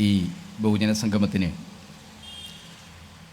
ഈ ബഹുജന സംഗമത്തിന്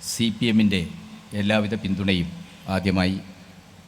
സി പി എമ്മിന്റെ എല്ലാവിധ പിന്തുണയും ആദ്യമായി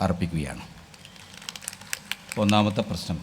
അർപ്പിക്കുകയാണ്. ഒന്നാമത്തെ പ്രശ്നം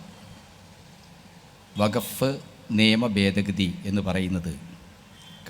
വഖഫ് നിയമ ഭേദഗതി എന്ന് പറയുന്നത്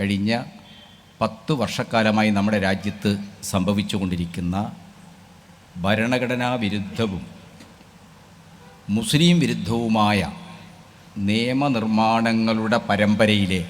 കഴിഞ്ഞ പത്തു വർഷക്കാലമായി നമ്മുടെ രാജ്യത്ത് സംഭവിച്ചുകൊണ്ടിരിക്കുന്ന ഭരണഘടനാ വിരുദ്ധവും മുസ്ലിം വിരുദ്ധവുമായ നിയമനിർമ്മാണങ്ങളുടെ പരമ്പരയിലെ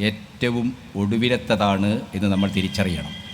ഏറ്റവും ഒടുവിലത്തതാണ് എന്ന് നമ്മൾ തിരിച്ചറിയണം.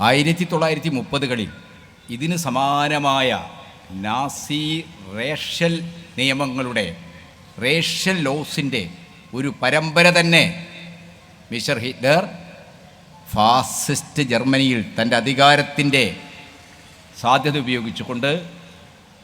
ആയിരത്തി തൊള്ളായിരത്തി മുപ്പതുകളിൽ ഇതിന് സമാനമായ നാസി റേഷൽ നിയമങ്ങളുടെ റേഷ്യൽ ലോസിന്റെ ഒരു പരമ്പര തന്നെ മിഷർ ഹിറ്റ്ലർ ഫാസിസ്റ്റ് ജർമ്മനിയിൽ തന്റെ അധികാരത്തിന്റെ സാധ്യത ഉപയോഗിച്ചുകൊണ്ട്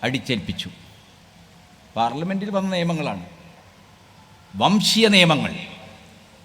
അടിച്ചേൽപ്പിച്ചു. പാർലമെന്റിൽ വന്ന നിയമങ്ങളാണ്. വംശീയ നിയമങ്ങൾ.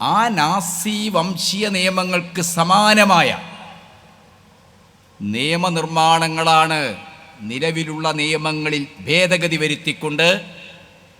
ആ നാസി വംശീയ നിയമങ്ങൾക്ക് സമാനമായ നിയമനിർമ്മാണങ്ങളാണ് നിലവിലുള്ള നിയമങ്ങളിൽ ഭേദഗതി വരുത്തിക്കൊണ്ട്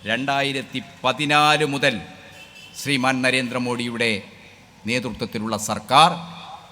രണ്ടായിരത്തി പതിനാല് മുതൽ ശ്രീമാൻ നരേന്ദ്രമോദിയുടെ നേതൃത്വത്തിലുള്ള സർക്കാർ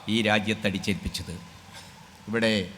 ഈ രാജ്യത്ത് അടിച്ചേൽപ്പിച്ചത്. ഇവിടെ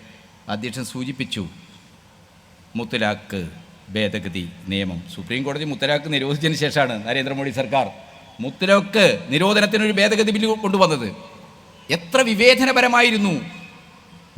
അധ്യക്ഷൻ സൂചിപ്പിച്ചു മുത്തലാഖ് ഭേദഗതി നിയമം. സുപ്രീം കോടതി മുത്തലാഖ് നിരോധിച്ചതിന് ശേഷമാണ് നരേന്ദ്രമോദി സർക്കാർ മുത്തലാഖ് നിരോധനത്തിനൊരു ഭേദഗതി ബില്ല് കൊണ്ടുവന്നത്. എത്ര വിവേചനപരമായിരുന്നു.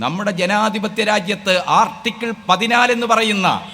നമ്മുടെ ജനാധിപത്യ രാജ്യത്ത് ആർട്ടിക്കിൾ പതിനാല് എന്ന് പറയുന്ന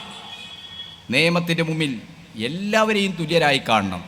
നിയമത്തിന്റെ മുമ്പിൽ എല്ലാവരെയും തുല്യരായി കാണണം.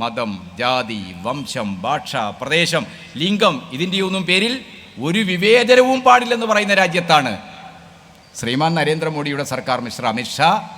മതം ജാതി വംശം ഭാഷ പ്രദേശം ലിംഗം ഇതിന്റെയൊന്നും പേരിൽ ഒരു വിവേചനവും പാടില്ലെന്ന് പറയുന്ന രാജ്യത്താണ്. ശ്രീമാൻ നരേന്ദ്രമോദിയുടെ സർക്കാർ മിസ്റ്റർ അമിത്ഷാ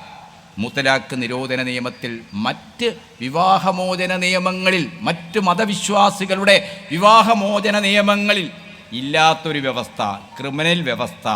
മുത്തലാഖ് നിരോധന നിയമത്തിൽ മറ്റ് വിവാഹമോചന നിയമങ്ങളിൽ മറ്റ് മതവിശ്വാസികളുടെ വിവാഹമോചന നിയമങ്ങളിൽ ഇല്ലാത്തൊരു വ്യവസ്ഥ ക്രിമിനൽ വ്യവസ്ഥ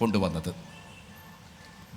കൊണ്ടുവന്നത്.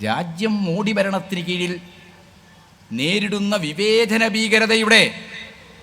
രാജ്യം മോഡി ഭരണത്തിന് കീഴിൽ നേരിടുന്ന വിവേചന ഭീകരതയുടെ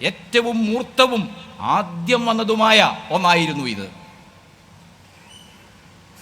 ഏറ്റവും മൂർത്തവും ആദ്യം വന്നതുമായ ഒന്നായിരുന്നു ഇത്.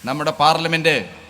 നമ്മുടെ പാർലമെന്റ്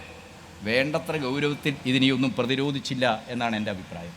വേണ്ടത്ര ഗൗരവത്തിൽ ഇതിനെയൊന്നും പ്രതിരോധിച്ചില്ല എന്നാണ് എന്റെ അഭിപ്രായം.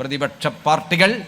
പ്രതിപക്ഷ പാർട്ടികൾ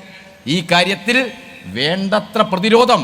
ഈ കാര്യത്തിൽ വേണ്ടത്ര പ്രതിരോധം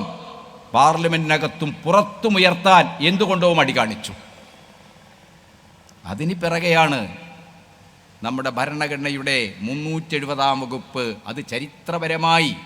പാർലമെന്റിനകത്തും പുറത്തും ഉയർത്താൻ എന്തുകൊണ്ടോ മടി കാണിച്ചു. അതിന് പിറകെയാണ് നമ്മുടെ ഭരണഘടനയുടെ മുന്നൂറ്റി എഴുപതാം വകുപ്പ് അത് ചരിത്രപരമായി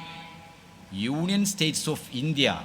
യൂണിയൻ സ്റ്റേറ്റ്സ് ഓഫ് ഇന്ത്യ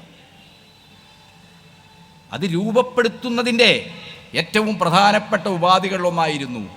അത് രൂപപ്പെടുത്തുന്നതിന്റെ ഏറ്റവും പ്രധാനപ്പെട്ട ഉപാധികളിലൊന്നായിരുന്നു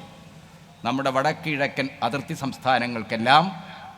നമ്മുടെ വടക്കിഴക്കൻ അതിർത്തി സംസ്ഥാനങ്ങൾക്കെല്ലാം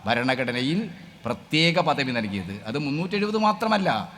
ഭരണഘടനയിൽ പ്രത്യേക പദവി നൽകിയത്. അത് മുന്നൂറ്റി എഴുപത് മാത്രമല്ല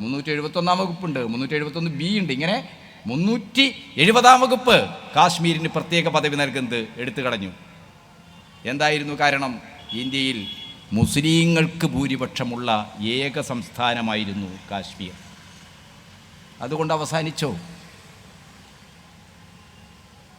മുന്നൂറ്റി എഴുപത്തൊന്നാം വകുപ്പുണ്ട് മുന്നൂറ്റി എഴുപത്തൊന്ന് ബി ഉണ്ട്. ഇങ്ങനെ മുന്നൂറ്റി എഴുപതാം വകുപ്പ് കാശ്മീരിന് പ്രത്യേക പദവി നൽകുന്നത് എടുത്തു കളഞ്ഞു. എന്തായിരുന്നു കാരണം? ഇന്ത്യയിൽ മുസ്ലിങ്ങൾക്ക് ഭൂരിപക്ഷമുള്ള ഏക സംസ്ഥാനമായിരുന്നു കാശ്മീർ. അതുകൊണ്ട് അവസാനിച്ചോ?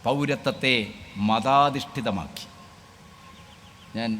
പൗരത്വത്തെ മതാധിഷ്ഠിതമാക്കി. ഞാൻ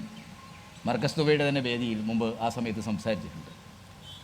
മർക്കസ് ദുബൈയുടെ തന്നെ വേദിയിൽ മുമ്പ് ആ സമയത്ത് സംസാരിച്ചിട്ടുണ്ട്.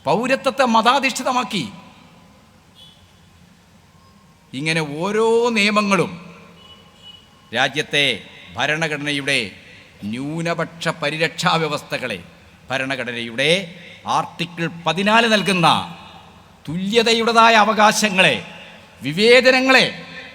പൗരത്വത്തെ മതാധിഷ്ഠിതമാക്കി. ഇങ്ങനെ ഓരോ നിയമങ്ങളും രാജ്യത്തെ ഭരണഘടനയുടെ ന്യൂനപക്ഷ പരിരക്ഷാ വ്യവസ്ഥകളെ ഭരണഘടനയുടെ ആർട്ടിക്കിൾ പതിനാല് നൽകുന്ന തുല്യതയുടേതായ അവകാശങ്ങളെ വിവേചനങ്ങളെ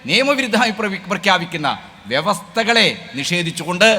നിയമവിരുദ്ധമായി പ്രഖ്യാപിക്കുന്ന വ്യവസ്ഥകളെ നിഷേധിച്ചുകൊണ്ട്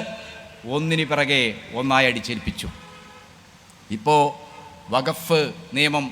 ഒന്നിന് പിറകെ ഒന്നായി അടിച്ചേൽപ്പിച്ചു. ഇപ്പോൾ വഖഫ് നിയമം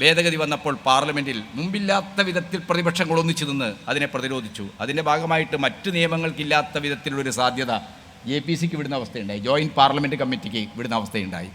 ഭേദഗതി വന്നപ്പോൾ പാർലമെന്റിൽ മുമ്പില്ലാത്ത വിധത്തിൽ പ്രതിപക്ഷങ്ങൾ ഒന്നിച്ചു നിന്ന് അതിനെ പ്രതിരോധിച്ചു. അതിന്റെ ഭാഗമായിട്ട് മറ്റ് നിയമങ്ങൾക്കില്ലാത്ത വിധത്തിലുള്ളൊരു സാധ്യത എ പി സിക്ക് വിടുന്ന അവസ്ഥയുണ്ടായി. ജോയിന്റ് പാർലമെന്റ് കമ്മിറ്റിക്ക് വിടുന്ന അവസ്ഥയുണ്ടായി.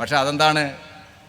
പക്ഷേ അതെന്താണ്?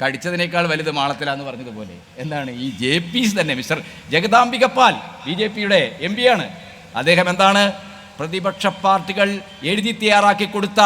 കടിച്ചതിനേക്കാൾ വലുത് മാളത്തിലാന്ന് പറഞ്ഞതുപോലെ. എന്താണ്? ഈ ജെ പി തന്നെ mister Jagadambika Pal B J പിയുടെ എം പിയാണ് അദ്ദേഹം എന്താണ്? പ്രതിപക്ഷ പാർട്ടികൾ എഴുതി തയ്യാറാക്കി കൊടുത്ത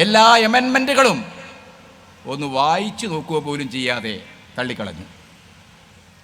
എല്ലാ എമെൻമെന്റുകളും ഒന്ന് വായിച്ചു നോക്കുക പോലും ചെയ്യാതെ തള്ളിക്കളഞ്ഞു.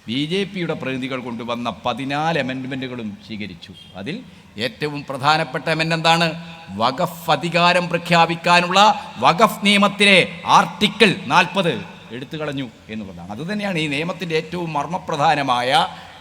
ബി ജെ പിയുടെ പ്രതിനിധികൾ കൊണ്ടുവന്ന പതിനാല് അമെൻമെന്റുകളും സ്വീകരിച്ചു. അതിൽ ഏറ്റവും പ്രധാനപ്പെട്ട അമെൻഡ് എന്താണ്? വഖഫ് അധികാരം പ്രഖ്യാപിക്കാനുള്ള വഖഫ് നിയമത്തിലെ ആർട്ടിക്കിൾ നാൽപ്പത്. എടുത്തു കളഞ്ഞു എന്നുള്ളതാണ് അതുതന്നെയാണ് ഈ നിയമത്തിന്റെ ഏറ്റവും മർമ്മപ്രധാനമായ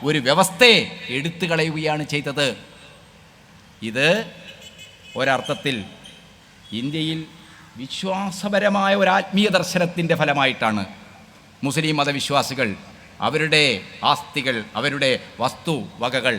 ഒരു വ്യവസ്ഥയെ എടുത്തു കളയുകയാണ് ചെയ്തത്. ഇത് ഒരർത്ഥത്തിൽ ഇന്ത്യയിൽ വിശ്വാസപരമായ ഒരു ആത്മീയ ദർശനത്തിന്റെ ഫലമായിട്ടാണ് മുസ്ലിം മതവിശ്വാസികൾ അവരുടെ ആസ്തികൾ അവരുടെ വസ്തു വകകൾ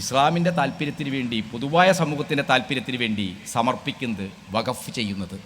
ഇസ്ലാമിന്റെ താല്പര്യത്തിന് വേണ്ടി പൊതുവായ സമൂഹത്തിന്റെ താല്പര്യത്തിന് വേണ്ടി സമർപ്പിക്കുന്നത് വഖഫ് ചെയ്യുന്നത്.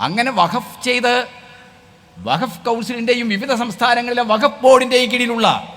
അങ്ങനെ വഖഫ് ചെയ്ത് വഖഫ് കൗൺസിലിന്റെയും വിവിധ സംസ്ഥാനങ്ങളിലെ വഖഫ് ബോർഡിന്റെയും കീഴിലുള്ള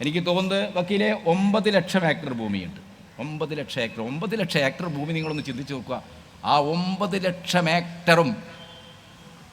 എനിക്ക് തോന്നുന്നത് വക്കീലെ ഒമ്പത് ലക്ഷം ഏക്കർ ഭൂമിയുണ്ട്. ഒമ്പത് ലക്ഷം ഏക്കർ ഒമ്പത് ലക്ഷം ഏക്കർ ഭൂമി നിങ്ങളൊന്ന് ചിന്തിച്ച് നോക്കുക. ആ ഒമ്പത് ലക്ഷം ഏക്കറും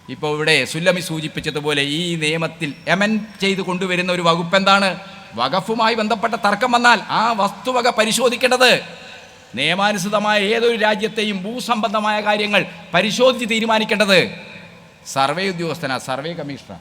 ഇപ്പോൾ ഇവിടെ സുല്ലമി സൂചിപ്പിച്ചതുപോലെ ഈ നിയമത്തിൽ എമൻ ചെയ്ത് കൊണ്ടുവരുന്ന ഒരു വകുപ്പ് എന്താണ്? വകഫുമായി ബന്ധപ്പെട്ട തർക്കം വന്നാൽ ആ വസ്തുവക പരിശോധിക്കേണ്ടത് നിയമാനുസൃതമായ ഏതൊരു രാജ്യത്തെയും ഭൂസംബന്ധമായ കാര്യങ്ങൾ പരിശോധിച്ച് തീരുമാനിക്കേണ്ടത് സർവേ ഉദ്യോഗസ്ഥനാ സർവേ കമ്മീഷണർ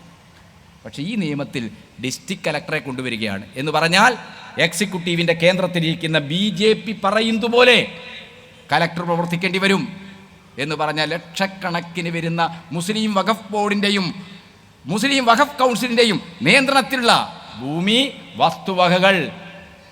പക്ഷേ ഈ നിയമത്തിൽ ഡിസ്ട്രിക്ട് കലക്ടറെ കൊണ്ടുവരികയാണ്. എന്ന് പറഞ്ഞാൽ എക്സിക്യൂട്ടീവിന്റെ കേന്ദ്രത്തിലിരിക്കുന്ന ബി ജെ പി പറയുന്നതുപോലെ കലക്ടർ പ്രവർത്തിക്കേണ്ടി വരും. എന്ന് പറഞ്ഞാൽ ലക്ഷക്കണക്കിന് വരുന്ന മുസ്ലിം വഖഫ് ബോർഡിന്റെയും മുസ്ലിം വഖഫ് കൗൺസിലിന്റെയും നിയന്ത്രണത്തിലുള്ള ഭൂമി വസ്തുവകകൾ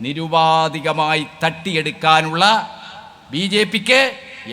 നിരുപാധികമായി തട്ടിയെടുക്കാനുള്ള ബി ജെ പിക്ക്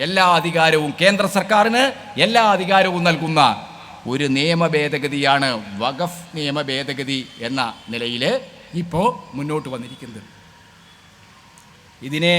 എല്ലാ അധികാരവും കേന്ദ്ര സർക്കാരിന് എല്ലാ അധികാരവും നൽകുന്ന ഒരു നിയമ ഭേദഗതിയാണ് വഖഫ് നിയമ ഭേദഗതി എന്ന നിലയിൽ ഇപ്പോൾ മുന്നോട്ട് വന്നിരിക്കുന്നത്. ഇതിനെ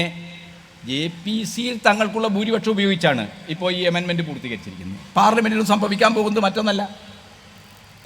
ജെ പി സിയിൽ തങ്ങൾക്കുള്ള ഭൂരിപക്ഷം ഉപയോഗിച്ചാണ് ഇപ്പോൾ ഈ അമെൻമെന്റ് പൂർത്തീകരിച്ചിരിക്കുന്നത്. പാർലമെന്റിലും സംഭവിക്കാൻ പോകുന്നത് മറ്റൊന്നല്ല.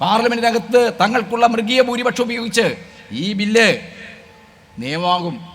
പാർലമെന്റിനകത്ത് തങ്ങൾക്കുള്ള മൃഗീയ ഭൂരിപക്ഷം ഉപയോഗിച്ച് ഈ ബില്ല് നിയമമാകും.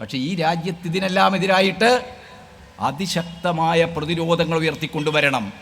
പക്ഷേ ഈ രാജ്യത്ത് ഇതിനെല്ലാം എതിരായിട്ട് അതിശക്തമായ പ്രതിരോധങ്ങൾ ഉയർത്തിക്കൊണ്ടുവരണം.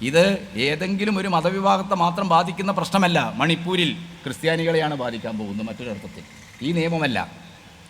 ഇത് ഏതെങ്കിലും ഒരു മതവിഭാഗത്തെ മാത്രം ബാധിക്കുന്ന പ്രശ്നമല്ല. മണിപ്പൂരിൽ ക്രിസ്ത്യാനികളെയാണ് ബാധിക്കാൻ പോകുന്നത് മറ്റൊരർത്ഥത്തിൽ ഈ നിയമമല്ല.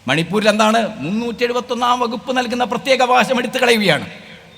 മണിപ്പൂരിൽ എന്താണ്? മുന്നൂറ്റി എഴുപത്തൊന്നാം വകുപ്പ് നൽകുന്ന പ്രത്യേക അവകാശം എടുത്തു കളയുകയാണ്.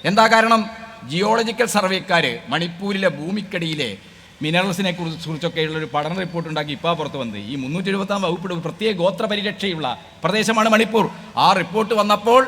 എന്താ കാരണം? ജിയോളജിക്കൽ സർവേക്കാർ മണിപ്പൂരിലെ ഭൂമിക്കടിയിലെ മിനറൽസിനെ കുറിച്ച് കുറിച്ചൊക്കെയുള്ള ഒരു പഠന റിപ്പോർട്ട് ഉണ്ടാക്കി ഇപ്പോൾ പുറത്ത് വന്നത്. ഈ മുന്നൂറ്റി എഴുപത്താം വകുപ്പിൽ പ്രത്യേക ഗോത്ര പരിരക്ഷയുള്ള പ്രദേശമാണ് മണിപ്പൂർ. ആ റിപ്പോർട്ട് വന്നപ്പോൾ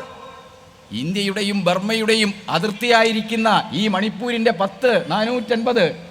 ഇന്ത്യയുടെയും ബർമ്മയുടെയും അതിർത്തിയായിരിക്കുന്ന ഈ മണിപ്പൂരിന്റെ പത്ത് നാനൂറ്റൻപത്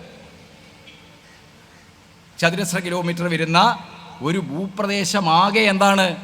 ചതുരശ്ര കിലോമീറ്റർ വരുന്ന ഒരു ഭൂപ്രദേശമാകെ എന്താണ്?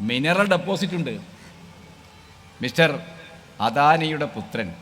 മിനറൽ ഡെപ്പോസിറ്റ് ഉണ്ട്. മിസ്റ്റർ അദാനിയുടെ പുത്രൻ.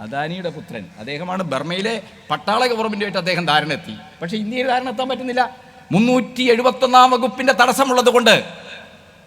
അദാനിയുടെ പുത്രൻ. അദ്ദേഹമാണ് ബർമയിലെ പട്ടാള ഗവൺമെന്റുമായിട്ട് അദ്ദേഹം ധാരണ എത്തി. പക്ഷേ ഇന്ത്യയിൽ ധാരണ എത്താൻ പറ്റുന്നില്ല. മുന്നൂറ്റി എഴുപത്തൊന്നാം വകുപ്പിന്റെ തടസ്സമുള്ളത് കൊണ്ട്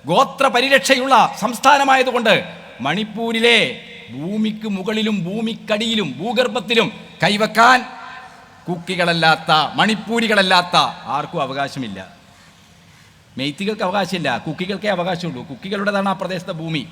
ഗോത്ര പരിരക്ഷയുള്ള സംസ്ഥാനമായതുകൊണ്ട് മണിപ്പൂരിലെ ഭൂമിക്ക് മുകളിലും ഭൂമിക്കടിയിലും ഭൂഗർഭത്തിലും കൈവക്കാൻ കുക്കികളല്ലാത്ത മണിപ്പൂരികളല്ലാത്ത ആർക്കും അവകാശമില്ല. മെയ്ത്തികൾക്ക് അവകാശമില്ല. കുക്കികൾക്കേ അവകാശമുള്ളൂ. കുക്കികളുടേതാണ് ആ പ്രദേശത്തെ ഭൂമി.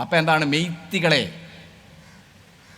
അപ്പം എന്താണ്? മെയ്ത്തികളെ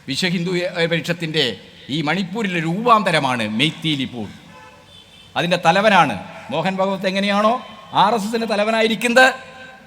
വിശ്വ ഹിന്ദു പരിഷത്തിന്റെ ഈ മണിപ്പൂരിലെ രൂപാന്തരമാണ് മെയ്ത്തിലിപ്പോൾ അതിന്റെ തലവനാണ് മോഹൻ ഭഗവത് എങ്ങനെയാണോ ആർ എസ് എസിന്റെ തലവനായിരിക്കുന്നത്.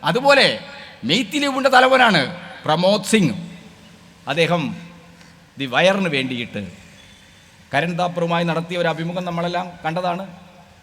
അതുപോലെ മെയ്ത്തിലിപുന്റെ തലവനാണ് പ്രമോദ് സിംഗ്. അദ്ദേഹം ദി വയറിന് വേണ്ടിയിട്ട് കരൺ താപ്പറുമായി നടത്തിയ ഒരു അഭിമുഖം നമ്മളെല്ലാം കണ്ടതാണ്.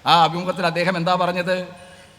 ആ അഭിമുഖത്തിൽ അദ്ദേഹം എന്താ പറഞ്ഞത്?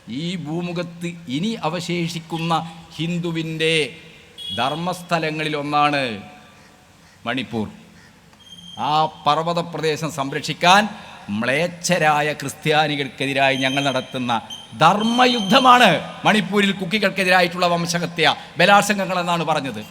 ഈ ഭൂമുഖത്ത് ഇനി അവശേഷിക്കുന്ന ഹിന്ദുവിന്റെ ധർമ്മസ്ഥലങ്ങളിലൊന്നാണ് മണിപ്പൂർ. ആ പർവത പ്രദേശം സംരക്ഷിക്കാൻ മ്ലേച്ഛരായ ക്രിസ്ത്യാനികൾക്കെതിരായി ഞങ്ങൾ നടത്തുന്ന ധർമ്മയുദ്ധമാണ് മണിപ്പൂരിൽ കുക്കികൾക്കെതിരായിട്ടുള്ള വംശഹത്യ ബലാത്സംഗങ്ങൾ എന്നാണ് പറഞ്ഞത്.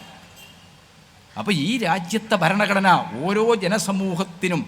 അപ്പോൾ ഈ രാജ്യത്തെ ഭരണഘടന ഓരോ ജനസമൂഹത്തിനും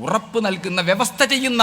ഉറപ്പ് നൽകുന്ന വ്യവസ്ഥ ചെയ്യുന്ന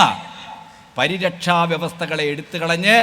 പരിരക്ഷാ വ്യവസ്ഥകളെ എടുത്തു കളഞ്ഞ്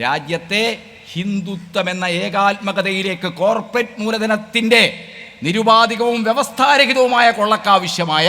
രാജ്യത്തെ ഹിന്ദുത്വം എന്ന ഏകാത്മകതയിലേക്ക് കോർപ്പറേറ്റ് മൂലധനത്തിന്റെ നിരുപാധികവും വ്യവസ്ഥാരഹിതവുമായ കൊള്ളക്കാവശ്യമായ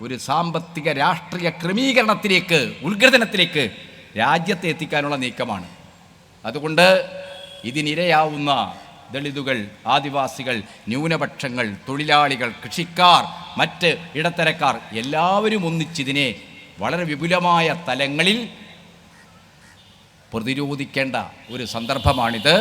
ഒരു സാമ്പത്തിക രാഷ്ട്രീയ ക്രമീകരണത്തിലേക്ക് ഉദ്ഘടനത്തിലേക്ക് രാജ്യത്തെ എത്തിക്കാനുള്ള നീക്കമാണ്. അതുകൊണ്ട് ഇതിനിരയാവുന്ന ദളിതുകൾ ആദിവാസികൾ ന്യൂനപക്ഷങ്ങൾ തൊഴിലാളികൾ കൃഷിക്കാർ മറ്റ് ഇടത്തരക്കാർ എല്ലാവരും ഒന്നിച്ചിതിനെ വളരെ വിപുലമായ തലങ്ങളിൽ പ്രതിരോധിക്കേണ്ട ഒരു സന്ദർഭമാണിത്.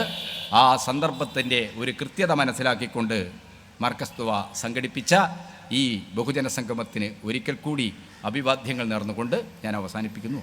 ആ സന്ദർഭത്തിന്റെ ഒരു കൃത്യത മനസ്സിലാക്കിക്കൊണ്ട് മർക്കസ്തുവ സംഘടിപ്പിച്ച ഈ ബഹുജന സംഗമത്തിന് ഒരിക്കൽ കൂടി അഭിവാദ്യങ്ങൾ നേർന്നുകൊണ്ട് ഞാൻ അവസാനിപ്പിക്കുന്നു.